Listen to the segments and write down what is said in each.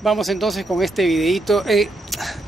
Vamos entonces con este videito. Eh,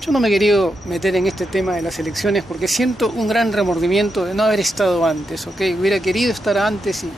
yo no me he querido meter en este tema de las elecciones porque siento un gran remordimiento de no haber estado antes, ¿ok? Hubiera querido estar antes y,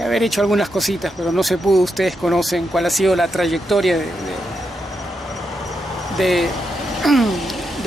haber hecho algunas cositas, pero no se pudo. Ustedes conocen cuál ha sido la trayectoria de,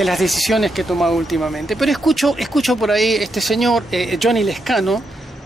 las decisiones que he tomado últimamente. Pero escucho, escucho por ahí este señor, eh, Johnny Lescano,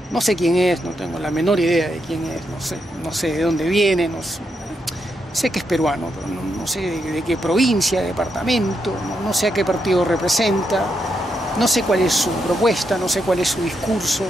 no sé quién es, no tengo la menor idea de quién es, no sé, no sé de dónde viene, no sé sé que es peruano, pero no, sé de, qué provincia, departamento, no, sé a qué partido representa, no sé cuál es su propuesta, no sé cuál es su discurso,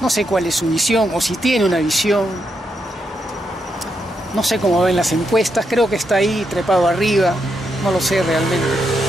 no sé cuál es su visión o si tiene una visión. No sé cómo ven las encuestas, creo que está ahí trepado arriba, no lo sé realmente.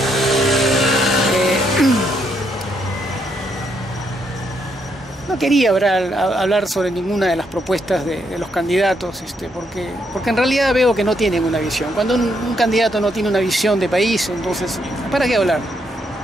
Quería hablar, sobre ninguna de las propuestas de, los candidatos, este, porque, porque en realidad veo que no tienen una visión. Cuando un, candidato no tiene una visión de país, entonces, ¿para qué hablar?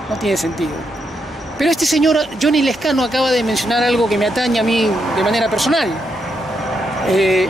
No tiene sentido. Pero este señor Johnny Lescano acaba de mencionar algo que me atañe a mí de manera personal, eh,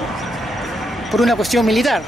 por una cuestión militar.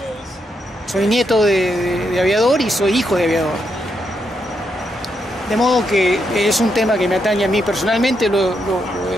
Soy nieto de, aviador y soy hijo de aviador. De modo que es un tema que me atañe a mí personalmente, lo, lo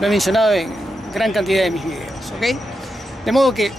he mencionado en gran cantidad de mis videos, ¿ok? De modo que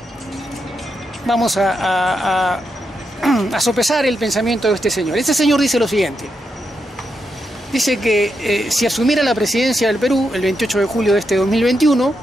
vamos a, a, sopesar el pensamiento de este señor. Este señor dice lo siguiente. Dice que eh, si asumiera la presidencia del Perú el 28 de julio de este 2021,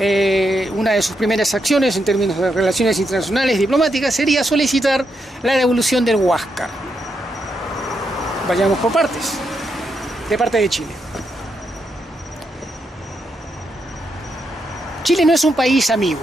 eh, una de sus primeras acciones en términos de relaciones internacionales diplomáticas sería solicitar la devolución del Huáscar. Vayamos por partes. De parte de Chile. Chile no es un país amigo,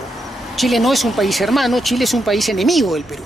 Chile no es un país hermano, Chile es un país enemigo del Perú.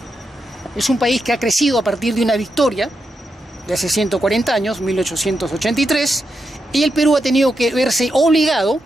Es un país que ha crecido a partir de una victoria de hace 140 años, 1883, y el Perú ha tenido que verse obligado,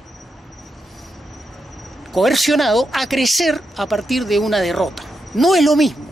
coercionado, a crecer a partir de una derrota. No es lo mismo,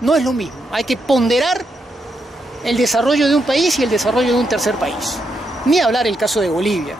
no es lo mismo. Hay que ponderar el desarrollo de un país y el desarrollo de un tercer país. Ni hablar el caso de Bolivia.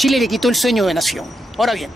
Chile le quitó el sueño de nación. Ahora bien,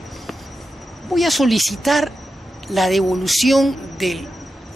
voy a solicitar la devolución del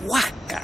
Huáscar.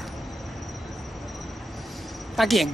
¿A quién?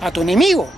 A tu enemigo.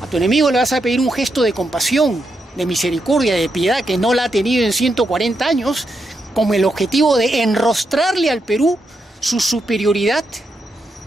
A tu enemigo le vas a pedir un gesto de compasión, de misericordia, de piedad que no la ha tenido en 140 años, como el objetivo de enrostrarle al Perú su superioridad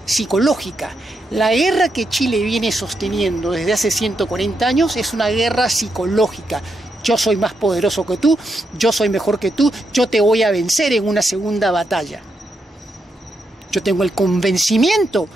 psicológica. La guerra que Chile viene sosteniendo desde hace 140 años es una guerra psicológica. Yo soy más poderoso que tú, yo soy mejor que tú, yo te voy a vencer en una segunda batalla. Yo tengo el convencimiento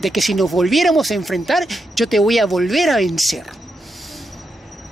de que si nos volviéramos a enfrentar, yo te voy a volver a vencer.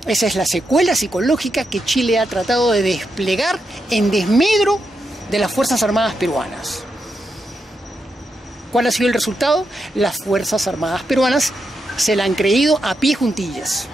Esa es la secuela psicológica que Chile ha tratado de desplegar en desmedro de las Fuerzas Armadas peruanas. ¿Cuál ha sido el resultado? Las Fuerzas Armadas peruanas se la han creído a pie juntillas.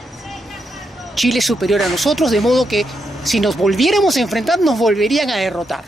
Chile es superior a nosotros, de modo que si nos volviéramos a enfrentar nos volverían a derrotar.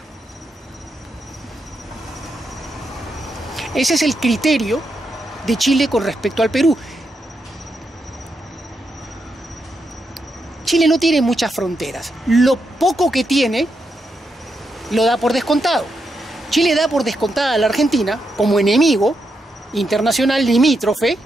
Ese es el criterio de Chile con respecto al Perú. Chile no tiene muchas fronteras. Lo poco que tiene lo da por descontado. Chile da por descontada a la Argentina como enemigo internacional limítrofe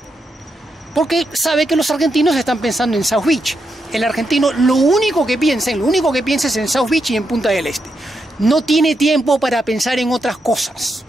porque sabe que los argentinos están pensando en South Beach. El argentino lo único que piensa, lo único que piensa es en South Beach y en Punta del Este. No tiene tiempo para pensar en otras cosas.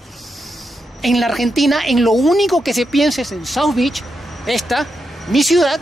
En la Argentina, en lo único que se piensa es en South Beach, esta, mi ciudad,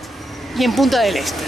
y en Punta del Este.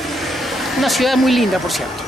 Una ciudad muy linda, por cierto.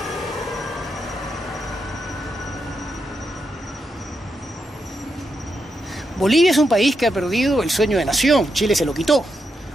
Bolivia es un país que ha perdido el sueño de nación, Chile se lo quitó.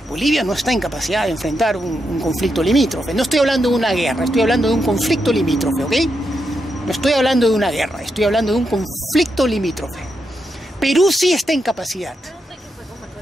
Bolivia no está en capacidad de enfrentar un, conflicto limítrofe. No estoy hablando de una guerra, estoy hablando de un conflicto limítrofe, ¿ok? No estoy hablando de una guerra, estoy hablando de un conflicto limítrofe. Perú sí está en capacidad.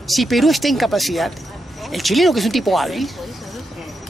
Si Perú está en capacidad, el chileno que es un tipo hábil,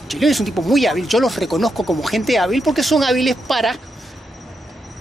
el chileno es un tipo muy hábil, yo los reconozco como gente hábil porque son hábiles para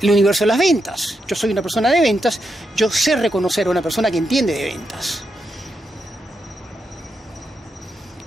el universo de las ventas. Yo soy una persona de ventas, yo sé reconocer a una persona que entiende de ventas.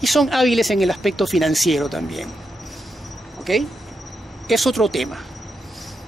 Y son hábiles en el aspecto financiero también. ¿Ok? Es otro tema.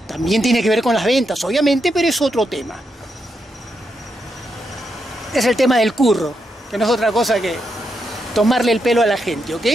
También tiene que ver con las ventas, obviamente, pero es otro tema. Es el tema del curro, que no es otra cosa que tomarle el pelo a la gente, ¿ok?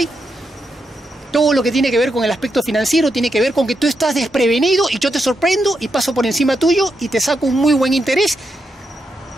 Todo lo que tiene que ver con el aspecto financiero tiene que ver con que tú estás desprevenido y yo te sorprendo y paso por encima tuyo y te saco un muy buen interés,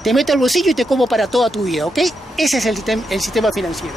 te meto al bolsillo y te como para toda tu vida, ¿ok? Ese es el, sistema financiero.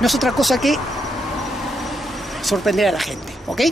No es otra cosa que sorprender a la gente, ¿ok?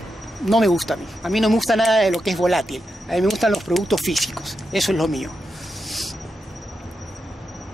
No me gusta a mí. A mí no me gusta nada de lo que es volátil. A mí me gustan los productos físicos. Eso es lo mío.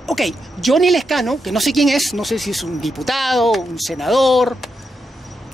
Ok, Johnny Lescano, que no sé quién es, no sé si es un diputado, un senador,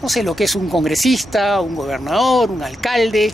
no sé lo que es un congresista, un gobernador, un alcalde,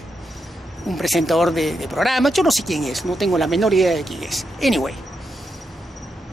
un presentador de, programa, yo no sé quién es, no tengo la menor idea de quién es. Anyway,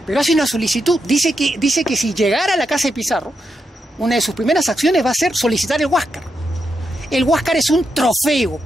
pero hace una solicitud, dice que, dice que si llegara a la casa de Pizarro, una de sus primeras acciones va a ser solicitar el Huáscar. El Huáscar es un trofeo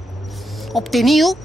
obtenido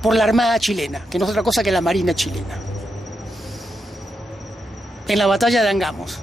por la Armada chilena, que no es otra cosa que la Marina chilena. En la batalla de Angamos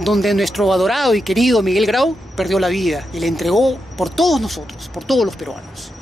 donde nuestro adorado y querido Miguel Grau perdió la vida y le entregó por todos nosotros, por todos los peruanos.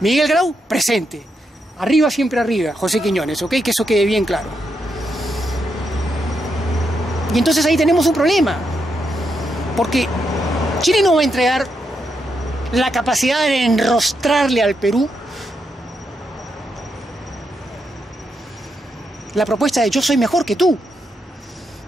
Miguel Grau, presente. Arriba, siempre arriba, José Quiñones, ¿ok? Que eso quede bien claro. Y entonces ahí tenemos un problema, porque Chile no va a entregar la capacidad de enrostrarle al Perú la propuesta de yo soy mejor que tú,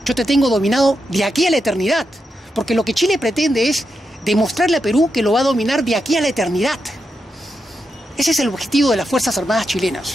yo te tengo dominado de aquí a la eternidad. Porque lo que Chile pretende es demostrarle a Perú que lo va a dominar de aquí a la eternidad. Ese es el objetivo de las Fuerzas Armadas chilenas.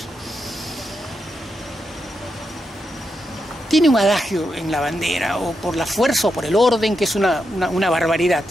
Tiene un adagio en la bandera, o por la fuerza o por el orden, que es una, una barbaridad.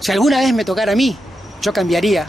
Si alguna vez me tocara a mí, yo cambiaría,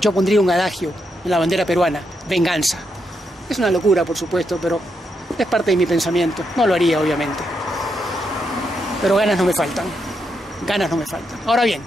yo pondría un adagio en la bandera peruana, venganza. Es una locura, por supuesto, pero es parte de mi pensamiento. No lo haría, obviamente. Pero ganas no me faltan. Ganas no me faltan. Ahora bien,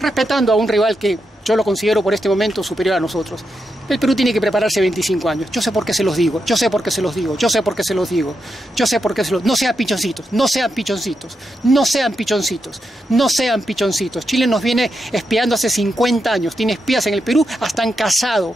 respetando a un rival que yo lo considero por este momento superior a nosotros. El Perú tiene que prepararse 25 años. Yo sé por qué se los digo, yo sé por qué se los digo, yo sé por qué se los digo, yo sé por qué se los... No sean pichoncitos, no sean pichoncitos, no sean pichoncitos, no sean pichoncitos. Chile nos viene espiando hace 50 años, tiene espías en el Perú, hasta han casado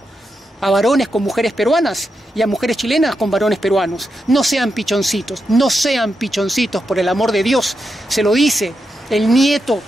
a varones con mujeres peruanas y a mujeres chilenas con varones peruanos. No sean pichoncitos, no sean pichoncitos, por el amor de Dios. Se lo dice el nieto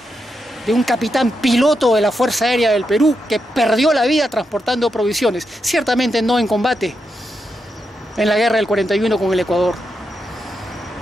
de un capitán piloto de la Fuerza Aérea del Perú que perdió la vida transportando provisiones, ciertamente no en combate, en la guerra del 41 con el Ecuador.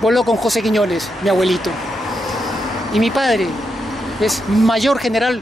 Voló con José Quiñones, mi abuelito. Y mi padre es mayor general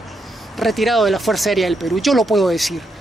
retirado de la Fuerza Aérea del Perú, yo lo puedo decir.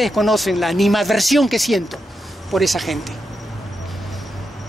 Ustedes conocen la animadversión que siento por esa gente.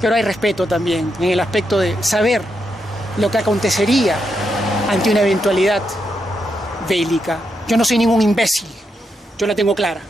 Pero hay respeto también en el aspecto de saber lo que acontecería ante una eventualidad bélica. Yo no soy ningún imbécil, yo la tengo clara.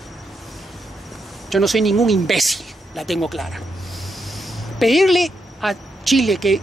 Yo no soy ningún imbécil, la tengo clara. Pedirle a Chile que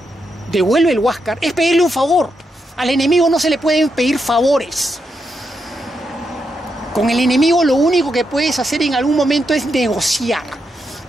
devuelva el Huáscar es pedirle un favor. Al enemigo no se le pueden pedir favores. Con el enemigo lo único que puedes hacer en algún momento es negociar.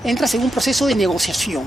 Entras en un proceso de negociación.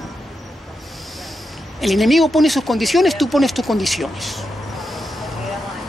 El enemigo pone sus condiciones, tú pones tus condiciones.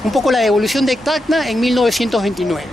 Un poco la devolución de Tacna en 1929,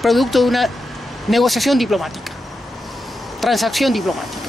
producto de una negociación diplomática, transacción diplomática.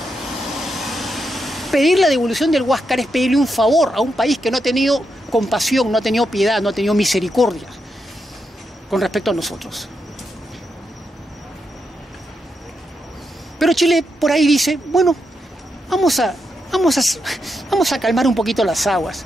Pedir la devolución del Huáscar es pedirle un favor a un país que no ha tenido compasión, no ha tenido piedad, no ha tenido misericordia con respecto a nosotros. Pero Chile por ahí dice, bueno, vamos a, vamos a, vamos a calmar un poquito las aguas.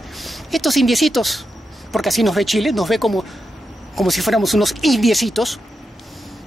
Estos indiecitos, porque así nos ve Chile, nos ve como, como si fuéramos unos indiecitos.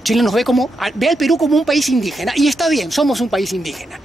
Chile nos ve como, ve al Perú como un país indígena. Y está bien, somos un país indígena.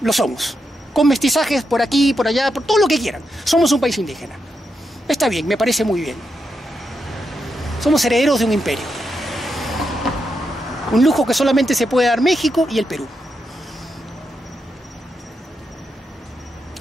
Lo somos. Con mestizajes por aquí, por allá, por todo lo que quieran. Somos un país indígena. Está bien, me parece muy bien. Somos herederos de un imperio. Un lujo que solamente se puede dar México y el Perú.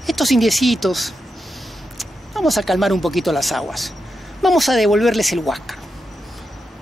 Estos indiecitos, vamos a calmar un poquito las aguas. Vamos a devolverles el huáscar.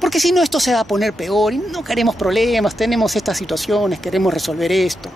Porque si no, esto se va a poner peor y no queremos problemas, tenemos estas situaciones, queremos resolver esto.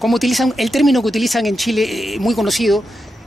como utilizan el término que utilizan en Chile, eh, muy conocido,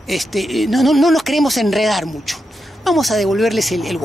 este, eh, no, no, no, nos queremos enredar mucho. Vamos a devolverles el, el.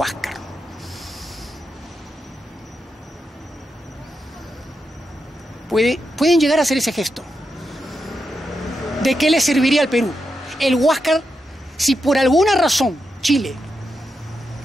Puede, pueden llegar a hacer ese gesto. ¿De qué le serviría al Perú? El Huáscar, si por alguna razón Chile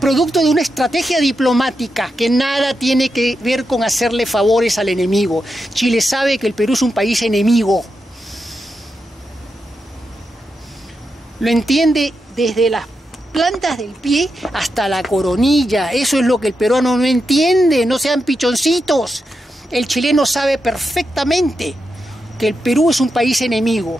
producto de una estrategia diplomática que nada tiene que ver con hacerle favores al enemigo. Chile sabe que el Perú es un país enemigo. Lo entiende desde las plantas del pie hasta la coronilla. Eso es lo que el peruano no entiende. No sean pichoncitos. El chileno sabe perfectamente que el Perú es un país enemigo.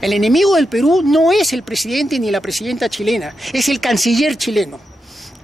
El enemigo del Perú no es el presidente ni la presidenta chilena, es el canciller chileno.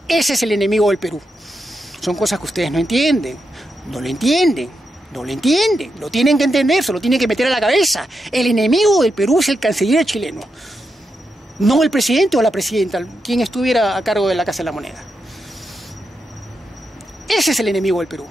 Ese es el enemigo del Perú. Son cosas que ustedes no entienden, no lo entienden, no lo entienden, lo tienen que entender, se lo tienen que meter a la cabeza. El enemigo del Perú es el canciller chileno, no el presidente o la presidenta, quien estuviera a cargo de la Casa de la Moneda. Ese es el enemigo del Perú.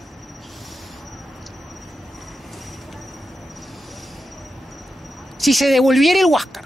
Si se devolviera el Huáscar,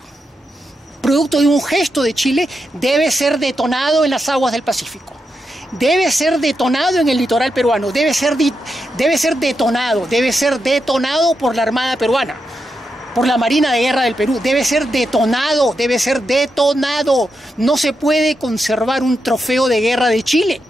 producto de un gesto de Chile, debe ser detonado en las aguas del Pacífico. Debe ser detonado en el litoral peruano, debe ser, debe ser detonado, debe ser detonado por la Armada peruana, por la Marina de Guerra del Perú, debe ser detonado, debe ser detonado. No se puede conservar un trofeo de guerra de Chile.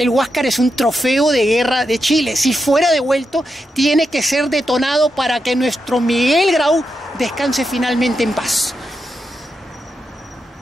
El Huáscar es un trofeo de guerra de Chile. Si fuera devuelto, tiene que ser detonado para que nuestro Miguel Grau descanse finalmente en paz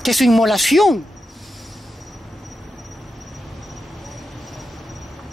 que su inmolación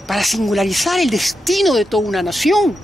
para singularizar el destino de toda una nación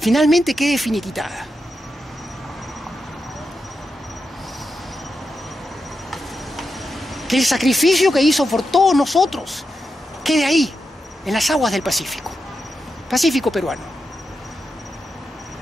finalmente quede finiquitada. Que el sacrificio que hizo por todos nosotros quede ahí, en las aguas del Pacífico, Pacífico peruano.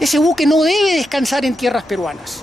Ese buque no debe descansar en tierras peruanas.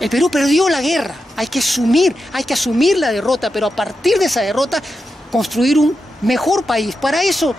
El Perú perdió la guerra, hay que asumir, hay que asumir la derrota, pero a partir de esa derrota construir un mejor país. Para eso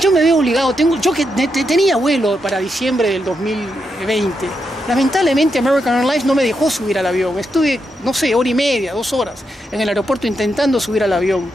yo me veo obligado, tengo, yo que tenía vuelo para diciembre del 2020. Lamentablemente American Airlines no me dejó subir al avión. Estuve, no sé, hora y media, dos horas en el aeropuerto intentando subir al avión.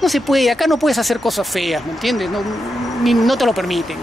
No se puede, acá no puedes hacer cosas feas, ¿me entiendes? No, te lo permiten.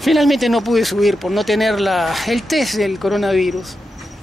Finalmente no pude subir por no tener la, el test del coronavirus.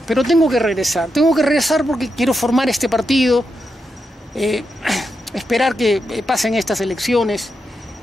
Pero tengo que regresar. Tengo que regresar porque quiero formar este partido, eh, esperar que eh, pasen estas elecciones,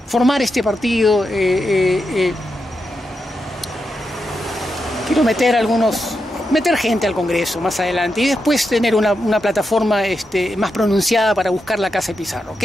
formar este partido. Eh, quiero meter algunos, meter gente al Congreso más adelante y después tener una, plataforma este, más pronunciada para buscar la casa de Pizarro, ¿ok?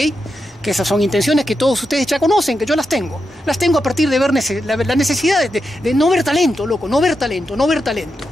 que esas son intenciones que todos ustedes ya conocen, que yo las tengo. Las tengo a partir de ver la, necesidad de, no ver talento, loco, no ver talento, no ver talento.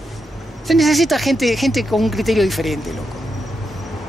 Se necesita gente, gente con un criterio diferente, loco.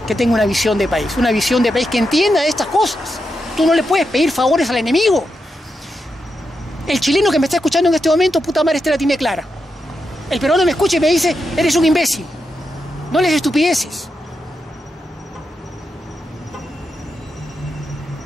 Que tenga una visión de país, una visión de país que entienda estas cosas. Tú no le puedes pedir favores al enemigo. El chileno que me está escuchando en este momento, puta madre, este la tiene clara. El peruano me escucha y me dice, eres un imbécil. No les estupideces.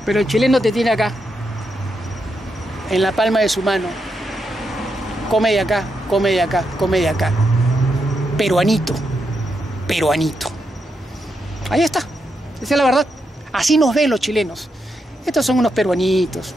Pero el chileno te tiene acá, en la palma de su mano. Come de acá, come de acá, come de acá. Peruanito, peruanito. Ahí está, esa es la verdad. Así nos ven los chilenos. Estos son unos peruanitos.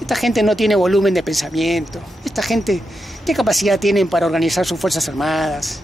Esta gente no tiene volumen de pensamiento. Esta gente, ¿qué capacidad tienen para organizar sus Fuerzas Armadas?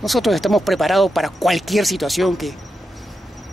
Nosotros estamos preparados para cualquier situación que,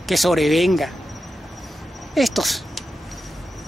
que sobrevenga. Estos,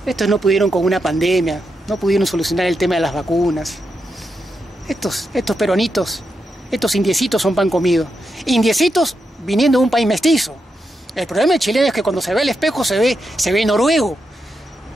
estos no pudieron con una pandemia, no pudieron solucionar el tema de las vacunas. Estos, estos peronitos, estos indiecitos son pan comido. Indiecitos viniendo de un país mestizo. El problema de Chile es que cuando se ve el espejo se ve, se ve noruego.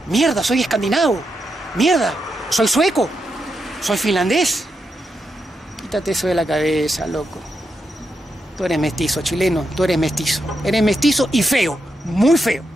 Mierda, soy escandinavo. Mierda, soy sueco. Soy finlandés. Quítate eso de la cabeza, loco. Tú eres mestizo, chileno, tú eres mestizo. Eres mestizo y feo, muy feo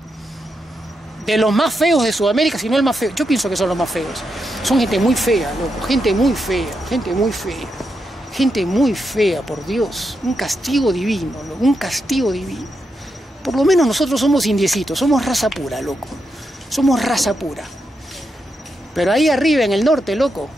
de los más feos de Sudamérica, si no el más feo. Yo pienso que son los más feos. Son gente muy fea, loco. Gente muy fea, gente muy fea. Gente muy fea, por Dios. Un castigo divino, loco. Un castigo divino. Por lo menos nosotros somos indiecitos, somos raza pura, loco. Somos raza pura. Pero ahí arriba, en el norte, loco.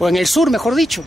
O en el sur, mejor dicho.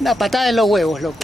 Una patada en los huevos, loco.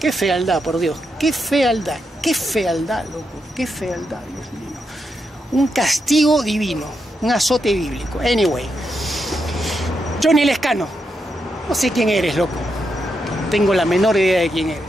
Qué fealdad, por Dios. Qué fealdad. Qué fealdad, loco. Qué fealdad, Dios mío. Un castigo divino. Un azote bíblico. Anyway. Johnny Lescano. No sé quién eres, loco. Tengo la menor idea de quién eres.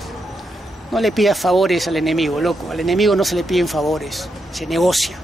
No le pidas favores al enemigo, loco. Al enemigo no se le piden favores. Se negocia.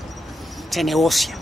Se negocia.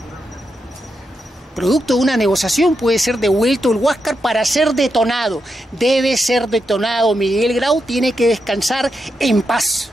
Producto de una negociación puede ser devuelto el Huáscar para ser detonado. Debe ser detonado. Miguel Grau tiene que descansar en paz.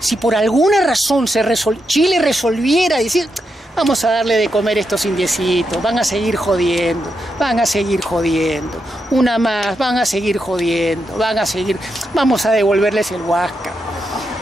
Si por alguna razón Chile resolviera decir, Vamos a darle de comer estos indiecitos, van a seguir jodiendo, van a seguir jodiendo. Una más, van a seguir jodiendo, van a seguir. Vamos a devolverles el Huasca.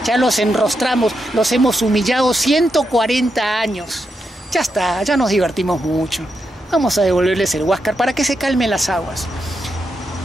Ya los enrostramos, los hemos humillado 140 años. Ya está, ya nos divertimos mucho. Vamos a devolverles el Huáscar para que se calmen las aguas.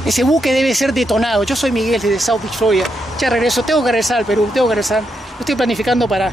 Ese buque debe ser detonado. Yo soy Miguel desde South Beach. Ya regreso, tengo que regresar al Perú, tengo que regresar. Estoy planificando para,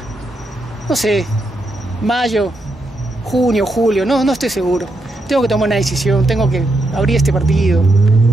no sé, mayo, junio, julio, no, no estoy seguro. Tengo que tomar una decisión, tengo que abrir este partido.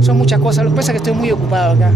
Son muchas cosas. Lo que pasa es que estoy muy ocupado acá.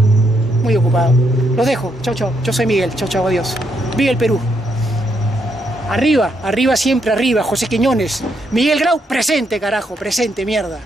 Muy ocupado. Los dejo. Chao, chao. Yo soy Miguel. Chao, chao. Adiós. Vive el Perú. Arriba, arriba siempre arriba. José Quiñones. Miguel Grau, presente, carajo. Presente, mierda.